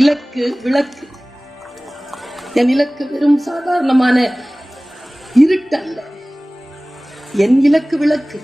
இலக்கு விளக்கு. என் இலக்கு வெறும் சாதாரணமான இருட்டல்ல. என் இலக்கு விளக்கு.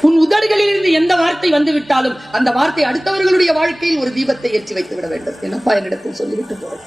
உன் உதடுகளில் இருந்து எந்த வார்த்தை வந்து விட்டாலும் அந்த வார்த்தை அடுத்தவர்களுடைய வாழ்க்கையில் ஒரு தீபத்தை ஏற்றி வைத்து விட வேண்டும். என்னப்பா என்னிடத்தில் சொல்லிவிட்டு போறேன்.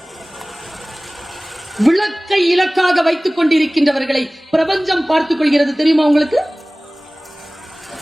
விளக்கை இலக்காக வைத்துக் கொண்டிருக்கின்றவர்களை பிரபஞ்சம் பார்த்துக் கொள்கிறது தெரியுமா உங்களுக்கு?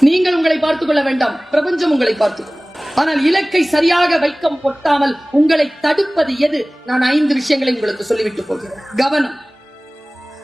நீங்கள் உங்களை பார்த்துக் கொள்ள வேண்டாம். பிரபஞ்சம் உங்களை பார்த்துக் ஆனால் இலக்கை சரியாக வைக்கம் பொட்டாமல் உங்களை தடுப்பது எது? நான் ஐந்து விஷயங்களை உங்களுக்கு சொல்லிவிட்டு போகிறேன். கவனம்.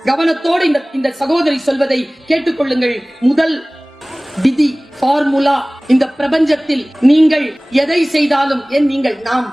கவனத்தோடு இந்த இந்த சகோதரி சொல்வதை கேட்டுக்கொள்ளுங்கள். முதல் விதி ஃபார்முலா. இந்த பிரபஞ்சத்தில் நீங்கள் எதை செய்தாலும் ஏன் நீங்கள் நாம்?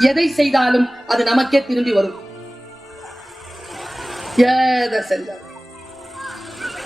எதை செய்தாலும் அது நமக்கே திரும்பி வரும். எதை செஞ்சாலும்.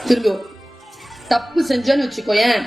திரும்பி வரும். தப்பு செஞ்சேன்னு வச்சுக்கோயேன்.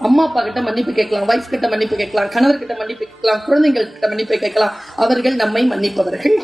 அம்மா அப்பா கிட்ட மன்னிப்பு கேட்கலாம் வைஃப் கிட்ட மன்னிப்பு கேட்கலாம் கணவர் கிட்ட மன்னிப்பு கேட்கலாம் குழந்தைகள் கிட்ட மன்னிப்பு கேட்கலாம். அவர்கள் நம்மை மன்னிப்பவர்கள்.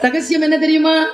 ரகசியம் என்ன தெரியுமா?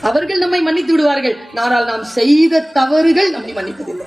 அவர்கள் நம்மை மன்னித்து விடுவார்கள். ஆனால் நாம் செய்த தவறுகள் நம்மை மன்னிப்பதில்லை.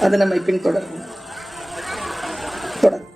அது நம்மை பின்தொடரும். தொடரும்.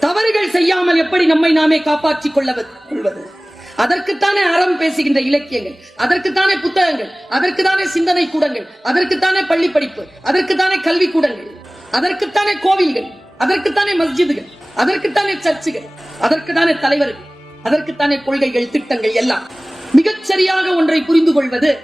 தவறுகள் செய்யாமல் எப்படி நம்மை நாமே காப்பாற்றிக் கொள்ளவது கொள்வது? அதற்குத்தானே அறம் பேசுகின்ற இலக்கியங்கள் அதற்குத்தானே புத்தகங்கள் அதற்குத்தானே சிந்தனை கூடங்கள் அதற்குத்தானே பள்ளி படிப்பு அதற்குத்தானே கல்வி கூடங்கள் அதற்குத்தானே கோவில்கள் அதற்குத்தானே மஸ்ஜிதுகள் அதற்குத்தானே சர்ச்சுகள் அதற்குத்தானே தலைவர்கள் அதற்குத்தானே கொள்கைகள் திட்டங்கள் எல்லாம். மிகச்சரியாக ஒன்றை புரிந்து கொள்வது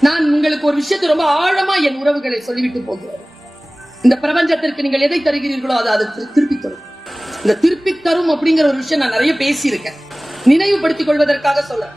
நான் உங்களுக்கு ஒரு விஷயத்தை ரொம்ப ஆழமா என் உறவுகளை சொல்லிவிட்டு போகிறேன். இந்த பிரபஞ்சத்திற்கு நீங்கள் எதை தருகிறீர்களோ அதை அது திரு- தரும். இந்த திருப்பித் தரும் அப்படிங்கிற ஒரு விஷயம் நான் நிறைய பேசியிருக்கேன். நினைவுபடுத்திக் கொள்வதற்காக சொல்ல.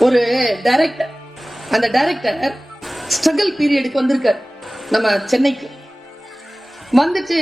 ஒரு டைரக்டர் அந்த டைரக்டர் ஸ்ட்ரகிள் பீரியடுக்கு வந்திருக்கார் நம்ம சென்னைக்கு. வந்துட்டு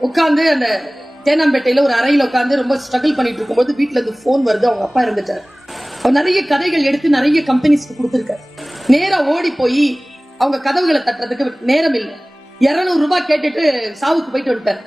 உட்கார்ந்து அந்த தேனாம்பேட்டையில ஒரு அறையில உட்கார்ந்து ரொம்ப ஸ்ட்ரகிள் பண்ணிட்டு இருக்கும்போது வீட்டுல இருந்து போன் வருது அவங்க அப்பா இருந்துட்டார் அவர் நிறைய கதைகள் எடுத்து நிறைய கம்பெனிஸ்க்கு கொடுத்திருக்காரு. நேரா ஓடி போய் அவங்க கதவுகளை தட்டுறதுக்கு நேரம் இல்லை. இருநூறு ரூபாய் கேட்டுட்டு சாவுக்கு போயிட்டு வந்துட்டார்.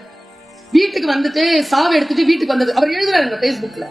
வீட்டுக்கு வந்துட்டு சாவை எடுத்துட்டு வீட்டுக்கு வந்தது. அவர் எழுதுறாரு பேஸ்புக்ல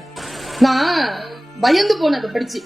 நான் பயந்து போனேன் அதை படிச்சு.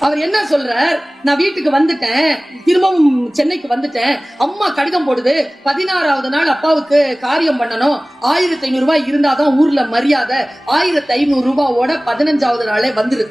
அவர் என்ன சொல்றார்? நான் வீட்டுக்கு வந்துட்டேன். திரும்பவும் சென்னைக்கு வந்துட்டேன். அம்மா கடிதம் போடுது. பதினாறாவது நாள் அப்பாவுக்கு காரியம் பண்ணணும். ஆயிரத்தி ஐநூறு ரூபாய் இருந்தாதான் ஊர்ல மரியாதை. ஆயிரத்தி ஐநூறு ரூபாவோட பதினஞ்சாவது நாளே வந்துரு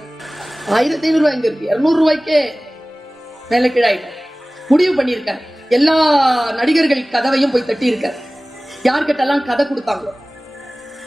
ஆயிரத்தி ஐநூறு ரூபாய் இங்க இருக்கு? இருநூறு ரூபாய்க்கே மேல கீழாயிட்டேன். முடிவு பண்ணியிருக்கேன். எல்லா நடிகர்கள் கதவையும் போய் தட்டி இருக்கார் யார்கிட்டலாம் கதை கொடுத்தாங்களோ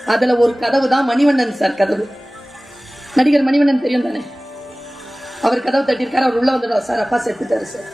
அதுல ஒரு கதவு தான் மணிவண்ணன் சார் கதவு. நடிகர் மணிவண்ணன் தெரியும் தானே? அவர் கதவை தட்டியிருக்காரு அவர் உள்ள வந்துடுவார் சார் அப்பா செத்துட்டாரு சார்.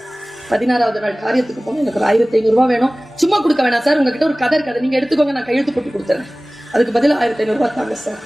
பதினாறாவது நாள் காரியத்துக்கு போகணும் எனக்கு ஒரு ஆயிரத்தி ஐநூறுரூவா வேணும். சும்மா கொடுக்க வேணாம் சார். உங்ககிட்ட ஒரு கதை இருக்காது. நீங்கள் எடுத்துக்கோங்க நான் கையெழுத்து போட்டு கொடுத்துறேன். அதுக்கு பதில் ஆயிரத்தி ஐநூறுரூவா தாங்க சார்.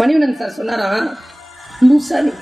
மணிவண்ணன் சார் சொன்னாரா லூசா நீ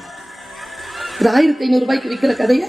ஒரு ஆயிரத்தி ஐநூறுரூபாய்க்கு விற்கிற கதையா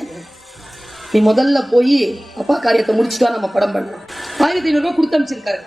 நீ முதல்ல போய் அப்பா காரியத்தை முடிச்சுட்டு நம்ம படம் பண்ணலாம். ஆயிரத்தி ஐநூறுரூவா கொடுத்து அனுப்பிச்சிருக்காரு.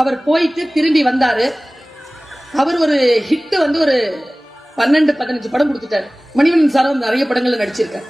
அவர் போயிட்டு திரும்பி வந்தாரு. அவர் ஒரு ஹிட் வந்து ஒரு பன்னெண்டு பதினஞ்சு படம் கொடுத்துட்டாரு. மணிவண்ணன் சார் வந்து நிறைய படங்கள்ல நடிச்சிருக்காரு.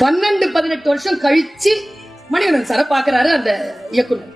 பன்னெண்டு பதினெட்டு வருஷம் கழிச்சு மணிவண்ணன் சாரை பாக்குறாரு அந்த இயக்குனர்.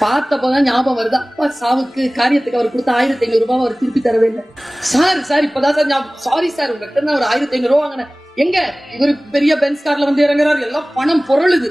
பார்த்தப்பதான் ஞாபகம் வருது அப்பா சாவுக்கு காரியத்துக்கு அவர் கொடுத்த ஆயிரத்தி ஐநூறு ரூபாய் அவர் திருப்பி தரவே இல்லை. சார் சார் இப்பதான் சார் சாரி சார் உங்ககிட்ட தான் ஒரு ஆயிரத்தி ஐநூறு ரூபா வாங்கினேன். எங்க? இவரு பெரிய பென்ஸ் கார்ல வந்து இறங்குறாரு எல்லாம் பணம் பொருளுது.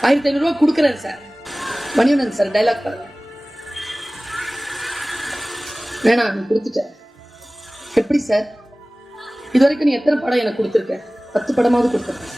ஆயிரத்தி ஐநூறு ரூபா கொடுக்குறேன் சார். மணிவண்ணன் சார் டைலாக் பாருங்க. வேணாம் நீ கொடுத்துட்டேன். எப்படி சார்? இது வரைக்கும் நீ எத்தனை படம் எனக்கு கொடுத்துருக்க? பத்து படமாவது கொடுத்துருக்கேன்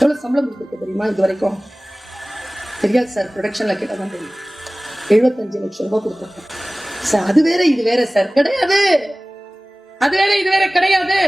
எவ்வளோ சம்பளம் கொடுத்துருக்க தெரியுமா இது வரைக்கும் தெரியாது சார் ப்ரொடக்ஷனில் கேட்டால் தான் தெரியும். எழுபத்தஞ்சு லட்சம் ரூபாய் கொடுத்துருக்கேன். சார் அது வேற இது வேற சார் கிடையாது. அது வேற இது வேற கிடையாது.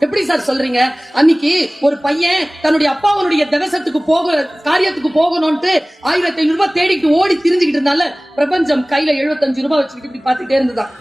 எப்படி சார் சொல்றீங்க? அன்னைக்கு ஒரு பையன் தன்னுடைய அப்பாவனுடைய தவசத்துக்கு போக காரியத்துக்கு போகணும்ட்டு ஆயிரத்தி ஐநூறு ரூபாய் தேடிட்டு ஓடி திரிஞ்சுக்கிட்டு இருந்தால பிரபஞ்சம் கையில எழுபத்தஞ்சு ரூபாய் வச்சுக்கிட்டு இப்படி பார்த்துட்டே இருந்துதான்.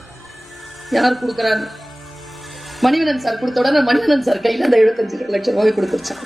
யார் கொடுக்கறாரு? மணிவனன் சார் கொடுத்த உடனே மணிவனன் சார் கையில அந்த எழுபத்தஞ்சு லட்சம் ரூபாய் கொடுத்துருச்சான்.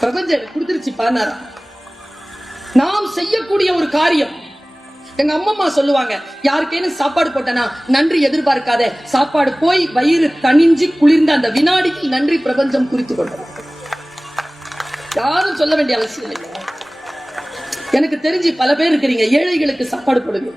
பிரபஞ்சம் கொடுத்துருச்சு பானாரா நாம் செய்யக்கூடிய ஒரு காரியம் எங்க அம்மம்மா சொல்லுவாங்க யாருக்கேனும் சாப்பாடு போட்டனா நன்றி எதிர்பார்க்காத. சாப்பாடு போய் வயிறு தனிஞ்சு குளிர்ந்த அந்த வினாடிக்கு நன்றி பிரபஞ்சம் குறித்து கொண்டது. யாரும் சொல்ல வேண்டிய அவசியம் இல்லை. எனக்கு தெரிஞ்சு பல பேர் இருக்கிறீங்க ஏழைகளுக்கு சாப்பாடு போடுங்க.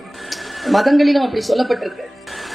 மதங்களிலும் அப்படி சொல்லப்பட்டிருக்கு.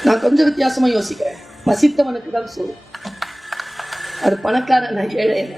நான் கொஞ்சம் வித்தியாசமா யோசிக்கிறேன். பசித்தவனுக்கு தான் சோறு. அது பணக்காரன் நான் ஏழை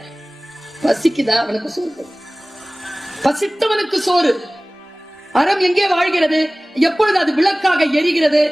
பசிக்குதா? அவனுக்கு சோறு பசித்தவனுக்கு சோறு. அறம் எங்கே வாழ்கிறது? எப்பொழுது அது விளக்காக எரிகிறது?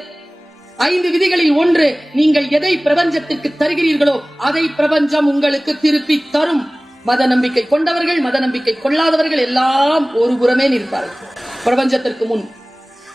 ஐந்து விதிகளில் ஒன்று நீங்கள் எதை பிரபஞ்சத்திற்கு தருகிறீர்களோ அதை பிரபஞ்சம் உங்களுக்கு திருப்பி தரும். மத நம்பிக்கை கொண்டவர்கள் மத நம்பிக்கை கொள்ளாதவர்கள் எல்லாம் ஒரு புறமே நிற்பார்கள். பிரபஞ்சத்திற்கு முன்.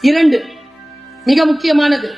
இரண்டு மிக முக்கியமானது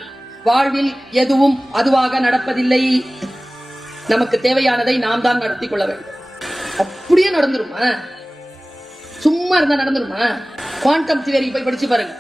வாழ்வில் எதுவும் அதுவாக நடப்பதில்லை. நமக்கு தேவையானதை நாம் தான் நடத்தி கொள்ள வேண்டும். அப்படியே நடந்துருமா? சும்மா இருந்தா நடந்துருமா? குவாண்டம் தியரி போய் படிச்சு பாருங்க.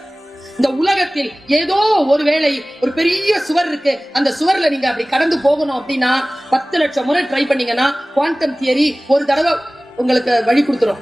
இந்த உலகத்தில் ஏதோ ஒரு வேளை ஒரு பெரிய சுவர் இருக்கு. அந்த சுவர்ல நீங்க அப்படி கடந்து போகணும் அப்படின்னா பத்து லட்சம் முறை ட்ரை பண்ணீங்கன்னா குவாண்டம் தியரி ஒரு தடவை உங்களுக்கு வழி கொடுத்துரும்.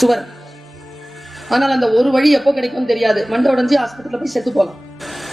சுவர். ஆனால் அந்த ஒரு வழி எப்போ கிடைக்கும் தெரியாது. மண்டை உடைஞ்சு ஆஸ்பத்திரியில போய் செத்து போகலாம்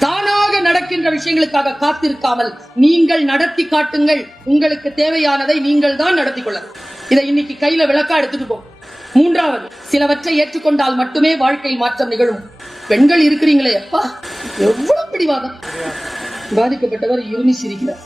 தானாக நடக்கின்ற விஷயங்களுக்காக காத்திருக்காமல் நீங்கள் நடத்தி காட்டுங்கள். உங்களுக்கு தேவையானதை நீங்கள் தான் நடத்தி கொள்ள இதை இன்னைக்கு கையில விளக்கா எடுத்துட்டு போ. மூன்றாவது சிலவற்றை ஏற்றுக்கொண்டால் மட்டுமே வாழ்க்கையில் மாற்றம் நிகழும். பெண்கள் இருக்கிறீங்களே அப்பா எவ்வளவு பிடிவாதம். பாதிக்கப்பட்டவர் இருமி சிரிக்கிறார்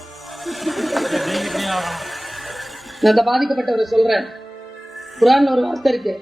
நான் அந்த பாதிக்கப்பட்டவரை சொல்றேன். குரான்ல ஒரு வார்த்தை இருக்கு.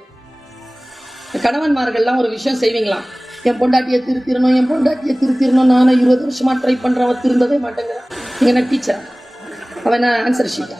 கணவன்மார்கள்லாம் ஒரு விஷயம் செய்வீங்களாம். என் பொண்டாட்டியை திருத்திரணும் என் பொண்டாட்டியை திருத்திரணும் நானும் இருபது வருஷமா ட்ரை பண்றேன் அவ திருந்தவே மாட்டேங்கிறான் நீங்க என்ன டீச்சர் அவன் ஆன்சர் ஷீட்டா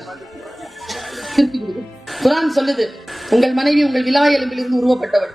திருப்பி கொடுக்கு குரான் சொல்லுது உங்கள் மனைவி உங்கள் விலா எலும்பிலிருந்து உருவப்பட்டவள்.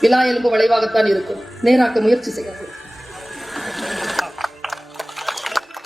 விலா எலும்பு வளைவாகத்தான் இருக்கும். நேராக்க முயற்சி செய்யாது.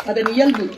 அதன் இயல்பு.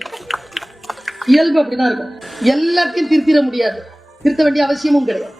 இயல்பு அப்படிதான் இருக்கும். எல்லாத்தையும் திருத்திட முடியாது. திருத்த வேண்டிய அவசியமும் கிடையாது.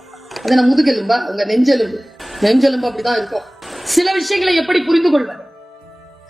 அதன முதுகெலும்பா? உங்க நெஞ்செலும்பு. நெஞ்செலும்பு அப்படிதான் இருக்கும். சில விஷயங்களை எப்படி புரிந்து கொள்வது?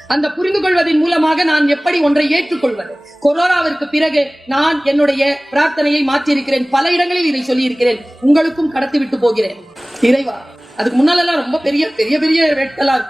அந்த புரிந்து கொள்வதன் மூலமாக நான் எப்படி ஒன்றை ஏற்றுக்கொள்வது? கொரோனாவிற்கு பிறகு நான் என்னுடைய பிரார்த்தனையை மாற்றியிருக்கிறேன். பல இடங்களில் இதை சொல்லியிருக்கிறேன். உங்களுக்கும் கடத்தி விட்டு போகிறேன். இறைவா அதுக்கு முன்னாலெல்லாம் ரொம்ப பெரிய பெரிய பெரிய ரேட்களாக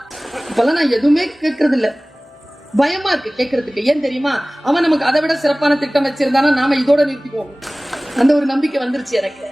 இப்பெல்லாம் நான் எதுவுமே கேட்கறது இல்ல பயமா இருக்கு கேட்கறதுக்கு. ஏன் தெரியுமா? அவன் நமக்கு அதை விட சிறப்பான திட்டம் வச்சிருந்தானா நாம இதோட நிறுத்திக்குவோம். அந்த ஒரு நம்பிக்கை வந்துருச்சு எனக்கு.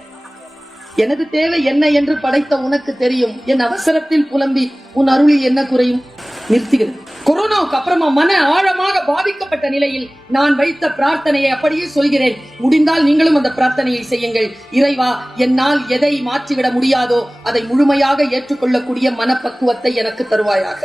எனது தேவை என்ன என்று படைத்த உனக்கு தெரியும். என் அவசரத்தில் புலம்பி உன் அருளில் என்ன குறையும்? நிறுத்துகிறது கொரோனாவுக்கு அப்புறமா மன ஆழமாக பாதிக்கப்பட்ட நிலையில் நான் வைத்த பிரார்த்தனையை அப்படியே சொல்கிறேன். முடிந்தால் நீங்களும் அந்த பிரார்த்தனையை செய்யுங்கள். இறைவா என்னால் எதை மாற்றிவிட முடியாதோ அதை முழுமையாக ஏற்றுக்கொள்ளக்கூடிய மனப்பக்குவத்தை எனக்கு தருவாயாக.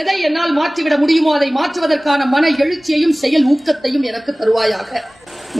எதை என்னால் மாற்றிவிட முடியுமோ அதை மாற்றுவதற்கான மன எழுச்சியையும் செயல் ஊக்கத்தையும் எனக்கு தருவாயாக.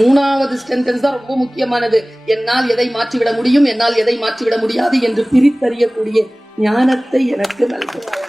மூணாவது சென்டென்ஸ் தான் ரொம்ப முக்கியமானது. என்னால் எதை மாற்றிவிட முடியும் என்னால் எதை மாற்றிவிட முடியாது என்று பிரித்தறியக்கூடிய ஞானத்தை எனக்கு நல்குவாயாக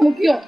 முக்கியம்.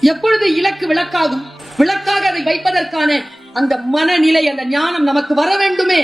எப்பொழுது இலக்கு விளக்காகும் விளக்காக அதை வைப்பதற்கான அந்த மனநிலை அந்த ஞானம் நமக்கு வர வேண்டுமே?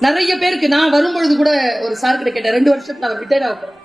நிறைய பேருக்கு நான் வரும்பொழுது கூட ஒரு சார் கிட்ட கேட்டேன். ரெண்டு வருஷத்துல அவர் ரிட்டையர் ஆக போறேன்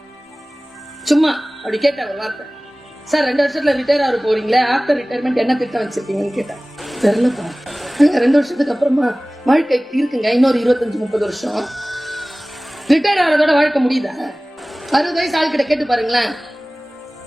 சும்மா அப்படி கேட்டேன் ஒரு வார்த்தை. சார் ரெண்டு வருஷத்துல ரிட்டையர் ஆக போறீங்களே? ஆஃப்டர் ரிட்டையர்மெண்ட் என்ன திட்டம் வச்சிருக்கீங்கன்னு கேட்டேன் தெரியலப்பா. ரெண்டு வருஷத்துக்கு அப்புறமா வாழ்க்கை இருக்குங்க. இன்னொரு இருபத்தஞ்சு முப்பது வருஷம். ரிட்டையர் ஆகிறதோட வாழ்க்கை முடியுதா? அறுபது வயசு ஆள் கிட்ட கேட்டு பாருங்களேன்.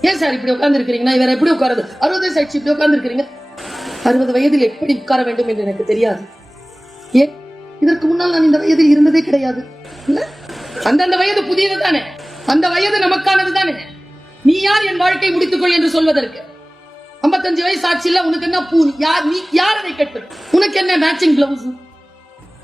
ஏன் சார் இப்படி உட்கார்ந்து இருக்கிறீங்கன்னா வேற எப்படி உட்காருது அறுபது வயசு ஆயிடுச்சு இப்படி உட்கார்ந்து இருக்கிறீங்க அறுபது வயதில் எப்படி உட்கார வேண்டும் என்று எனக்கு தெரியாது. ஏன்? இதற்கு முன்னால் நான் இந்த வயதில் இருந்ததே கிடையாது. இல்ல? அந்தந்த வயது புதியது தானே. அந்த வயது நமக்கானது தானே. நீ யார் என் வாழ்க்கை முடித்துக்கொள் என்று சொல்வதற்கு? 55 வயசு ஆச்சுல உனக்கு என்ன பூ? யார் நீ யார் அதை கேட்பது? உனக்கு என்ன மேட்சிங் பிளவுஸ்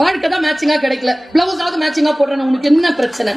வாழ்க்கை தான் மேட்சிங்கா கிடைக்கல. பிளவுஸ் ஆவது மேட்சிங்கா போடுறேன் உனக்கு என்ன பிரச்சனை?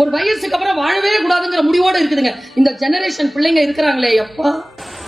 ஒரு வயசுக்கு அப்புறம் வாழவே கூடாதுங்கிற முடிவோட இருக்குதுங்க. இந்த ஜெனரேஷன் பிள்ளைங்க இருக்கிறாங்களே எப்பா?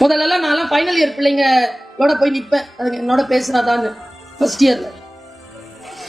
முதல்ல எல்லாம் நான் ஃபைனல் இயர் பிள்ளைங்களோட போய் நிப்பேன். அதுங்க என்னோட பேசுறாதான்னு ஃபர்ஸ்ட் இயர்ல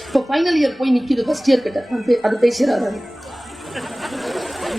இப்போ ஃபைனல் இயர் போய் நிற்கிது ஃபர்ஸ்ட் இயர் கிட்ட. அது அது பேசுறாரு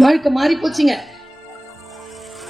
வாழ்க்கை மாறி போச்சுங்க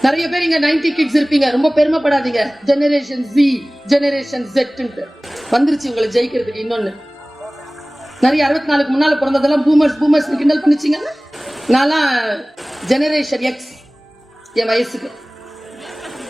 நிறைய பேர் இங்க 90 கிட்ஸ் இருப்பீங்க. ரொம்ப பெருமைப்படாதீங்க. ஜெனரேஷன் ஜி ஜெனரேஷன் ஜெட்ன்ட்டு வந்துருச்சு உங்களை ஜெயிக்கிறதுக்கு இன்னொன்னு. நிறைய அறுபத்தி நாலுக்கு முன்னால பிறந்ததெல்லாம் பூமர்ஸ் பூமர்ஸ் கிண்டல் பண்ணிச்சிங்க. நான்லாம் ஜெனரேஷன் எக்ஸ் என் வயசுக்கு.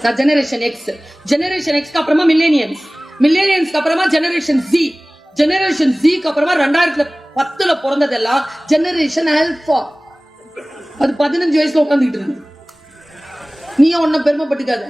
நான் ஜெனரேஷன் எக்ஸ் ஜெனரேஷன் எக்ஸ்க்கு அப்புறமா மில்லேனியன்ஸ் மில்லேனியன்ஸ்க்கு அப்புறமா ஜெனரேஷன் ஜி ஜெனரேஷன் ஜிக்கு அப்புறமா ரெண்டாயிரத்துல பத்துல பிறந்ததெல்லாம் ஜெனரேஷன் ஆல்பா அது பதினஞ்சு வயசுல உட்காந்துக்கிட்டு இருந்தது. நீயும் ஒன்னும் பெருமைப்பட்டுக்காத?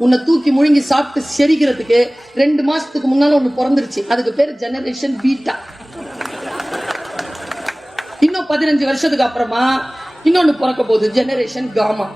உன்னை தூக்கி முழுங்கி சாப்பிட்டு செரிக்கிறதுக்கு ரெண்டு மாசத்துக்கு முன்னால ஒண்ணு பிறந்துருச்சு. அதுக்கு பேரு ஜெனரேஷன் பீட்டா இன்னும் பதினஞ்சு வருஷத்துக்கு அப்புறமா இன்னொன்னு பிறக்க போகுது ஜெனரேஷன் காமா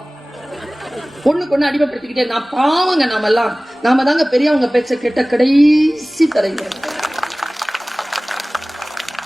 ஒண்ணுக்கு ஒண்ணு அடிமைப்படுத்திக்கிட்டே நான் பாவங்க நாம எல்லாம் நாம தாங்க பெரியவங்க பேச்ச கேட்ட கடைசி தலைவர்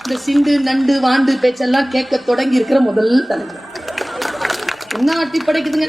இந்த சிண்டு நண்டு வாண்டு பேச்செல்லாம் கேட்க தொடங்கி இருக்கிற முதல் தலைவர் என்ன அட்டி படைக்குதுங்க?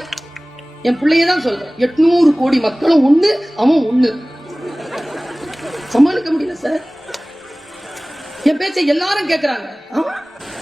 என் பிள்ளைய தான் சொல்றேன். எட்நூறு கோடி மக்களும் ஒண்ணு அவன் ஒண்ணு. சமாளிக்க முடியல சார் என் பேச்சை எல்லாரும் கேட்கறாங்க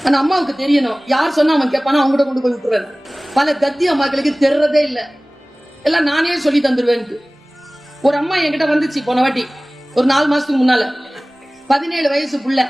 ஆனா அம்மாவுக்கு தெரியணும். யார் சொன்னா அவன் கேட்பானா அவங்க கூட கொண்டு போய் விட்டுருவேன். பல கத்தி அம்மாக்களுக்கு தெரியறதே இல்ல. எல்லாம் நானே சொல்லி தந்துருவேன் ஒரு அம்மா என்கிட்ட வந்துச்சு போன வாட்டி. ஒரு நாலு மாசத்துக்கு முன்னால. பதினேழு வயசு புள்ள.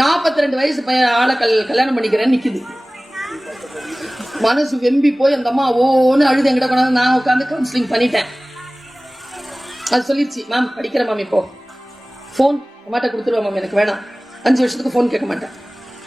நாற்பத்தி ரெண்டு வயசு பையன் ஆளை கல் கல்யாணம் பண்ணிக்கிறேன்னு நிக்குது. மனசு வெம்பி போய் அந்த அம்மா ஓன்னு அழுது எங்கிட்ட கொண்டாந்து நான் உட்காந்து கவுன்சிலிங் பண்ணிட்டேன். அது சொல்லிடுச்சு மேம் படிக்கிறேன் மேம் இப்போ. ஃபோன் அம்மாட்ட கொடுத்துருவா மேம் எனக்கு வேணாம். அஞ்சு வருஷத்துக்கு ஃபோன் கேட்க மாட்டேன்.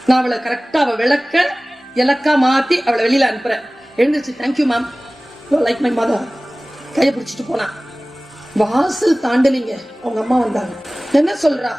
நான் அவளை கரெக்டாக அவள் விளக்க இலக்கா மாற்றி அவளை வெளியில் அனுப்புகிறேன் எழுந்துருச்சு thank you ma'am you like my mother கையை பிடிச்சிட்டு போனான் வாசல் தாண்டலிங்க. அவங்க அம்மா வந்தாங்க. என்ன சொல்றா?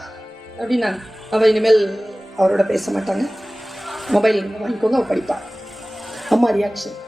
அப்படின்னாங்க. அவள் இனிமேல் அவரோட பேச மாட்டாங்க. மொபைல் வாங்கிக்கோங்க அவள் படிப்பாள் அம்மா ரியாக்ஷன்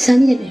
சனியனே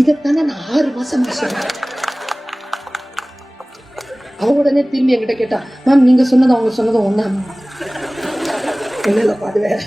இதைத்தானே நான் ஆறு மாசம் சொன்னேன். அவ உடனே திரும்பி என்கிட்ட கேட்டா மேம் நீங்க சொன்னது அவங்க சொன்னதும் ஒண்ணா இல்ல இல்லப்பா வேற.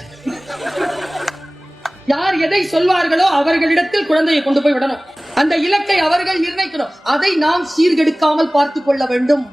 யார் எதை சொல்வார்களோ அவர்களிடத்தில் குழந்தையை கொண்டு போய் விடணும். அந்த இலக்கை அவர்கள் நிர்ணயிக்கணும். அதை நாம் சீர்கெடுக்காமல் பார்த்து கொள்ள வேண்டும்.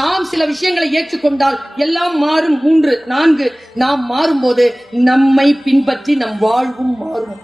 நாம் சில விஷயங்களை ஏற்றுக்கொண்டால் எல்லாம் மாறும். மூன்று நான்கு நாம் மாறும்போது நம்மை பின்பற்றி நம் வாழ்வும் மாறும்.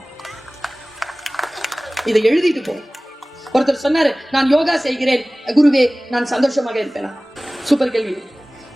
இதை எழுதிட்டு போ. ஒருத்தர் சொன்னாரு நான் யோகா செய்கிறேன். குருவே நான் சந்தோஷமாக இருப்பேனா? சூப்பர் கேள்வி.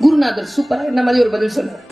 குருநாதர் சூப்பரா என்ன மாதிரி ஒரு பதில் சொன்னார்.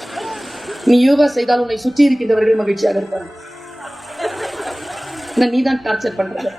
நீ யோகா செய்தால் உன்னை சுற்றி இருக்கின்றவர்கள் மகிழ்ச்சியாக இருப்பாங்க நீ தான் டார்ச்சர் பண்ற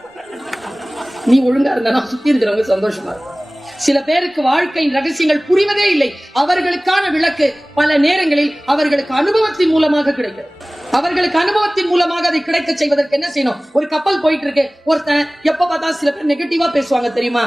நீ ஒழுங்கா இருந்தா சுத்தி இருக்கிறவங்க சந்தோஷமா இருக்கும் சில பேருக்கு வாழ்க்கையின் ரகசியங்கள் புரிவதே இல்லை. அவர்களுக்கான விளக்கு பல நேரங்களில் அவர்களுக்கு அனுபவத்தின் மூலமாக கிடைக்கும் அவர்களுக்கு அனுபவத்தின் மூலமாக அதை கிடைக்க செய்வதற்கு என்ன செய்யணும்? ஒரு கப்பல் போயிட்டு இருக்கு ஒருத்தன் எப்ப பார்த்தா சில பேர் நெகட்டிவா பேசுவாங்க தெரியுமா?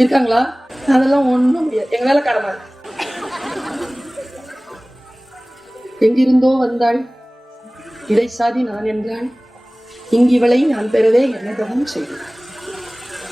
இருக்காங்களா? அதெல்லாம் ஒண்ணும் முடியாது. எங்க வேலை எங்கிருந்தோ வந்தாள். இதை சாதி நான் என்றாள். இங்கிவளை நான் பெறவே என்னதவும் செய்தேன்.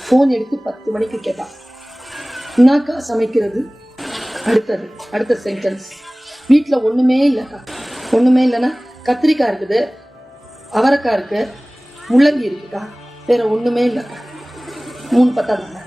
போன் எடுத்து பத்து மணிக்கு கேட்டான். என்னக்கா சமைக்கிறது? அடுத்தது அடுத்த சென்டென்ஸ் வீட்டில் ஒண்ணுமே இல்லைக்கா. ஒண்ணுமே இல்லைன்னா கத்திரிக்காய் இருக்குது அவரைக்காய் இருக்கு முள்ளங்கி இருக்குக்கா. வேற ஒண்ணுமே இல்லைக்கா. மூணு பத்தா தாங்க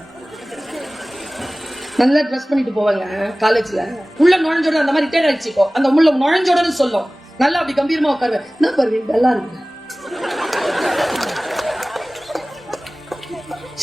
நல்லா ட்ரெஸ் பண்ணிட்டு போவாங்க காலேஜ்ல உள்ள நுழைஞ்சோட அந்த மாதிரி ரிட்டையர் ஆயிடுச்சு அந்த உள்ள நுழைஞ்சோடன்னு சொல்லும். நல்லா அப்படி கம்பீரமா உட்காருவேன் என்ன பருவீங்க நல்லா இருக்கு.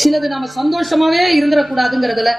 சிலது நாம சந்தோஷமாவே இருந்துடக்கூடாதுங்கிறதுல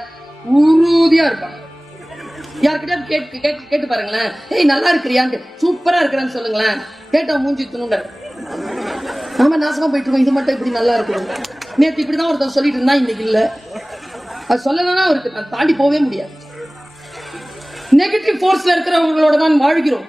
உறுதியா இருப்பாங்க யார்கிட்டயாவது கேட்டு கேட்டு கேட்டு பாருங்களேன். ஏய் நல்லா இருக்கிறியான்னு சூப்பரா இருக்கிறான்னு சொல்லுங்களேன். கேட்டா மூஞ்சி துணுங்க நாம நாசமா போயிட்டு இருக்கோம். இது மட்டும் இப்படி நல்லா இருக்கும் நேத்து இப்படிதான் ஒருத்தன் சொல்லிட்டு இருந்தா இன்னைக்கு இல்ல. அது சொல்லலன்னா அவருக்கு நான் தாண்டி போவே முடியாது. நெகட்டிவ் போர்ஸ்ல இருக்கிறவங்களோட தான் வாழ்கிறோம்.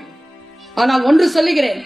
ஆனால் ஒன்று சொல்லுகிறேன்.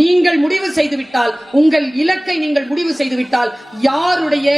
நீங்கள் முடிவு செய்து விட்டால் உங்கள் இலக்கை நீங்கள் முடிவு செய்து விட்டால் யாருடைய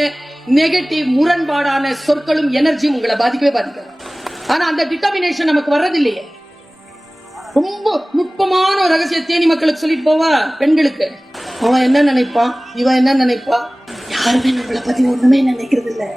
நெகட்டிவ் முரண்பாடான சொற்களும் எனர்ஜியும் உங்களை பாதிக்கவே பாதிக்காது. ஆனா அந்த டிட்டர்மினேஷன் நமக்கு வர்றதில்லையே. ரொம்ப நுட்பமான ஒரு ரகசிய தேனி மக்களுக்கு சொல்லிட்டு போவா பெண்களுக்கு. அவன் என்ன நினைப்பான் இவன் என்ன நினைப்பா? யாருமே நம்மளை பத்தி ஒண்ணுமே நினைக்கிறது இல்ல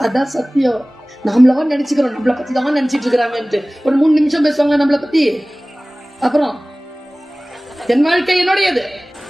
அதான் சத்தியம். நாமளவா நினைச்சுக்கிறோம். நம்மளை பத்தி தான் நினைச்சிட்டு இருக்கிறாங்கன்ட்டு. ஒரு மூணு நிமிஷம் பேசுவாங்க நம்மளை பத்தி? அப்புறம் என் வாழ்க்கை என்னுடையது.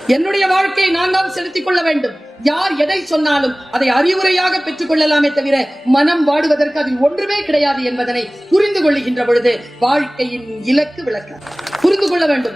என்னுடைய வாழ்க்கையை நான் தான் செலுத்திக் கொள்ள வேண்டும். யார் எதை சொன்னாலும் அதை அறிவுரையாக பெற்றுக் கொள்ளலாமே தவிர மனம் வாடுவதற்கு அதில் ஒன்றுமே கிடையாது என்பதனை புரிந்து கொள்ளுகின்ற பொழுது வாழ்க்கையின் இலக்கு விளக்க. புரிந்து கொள்ள வேண்டும்.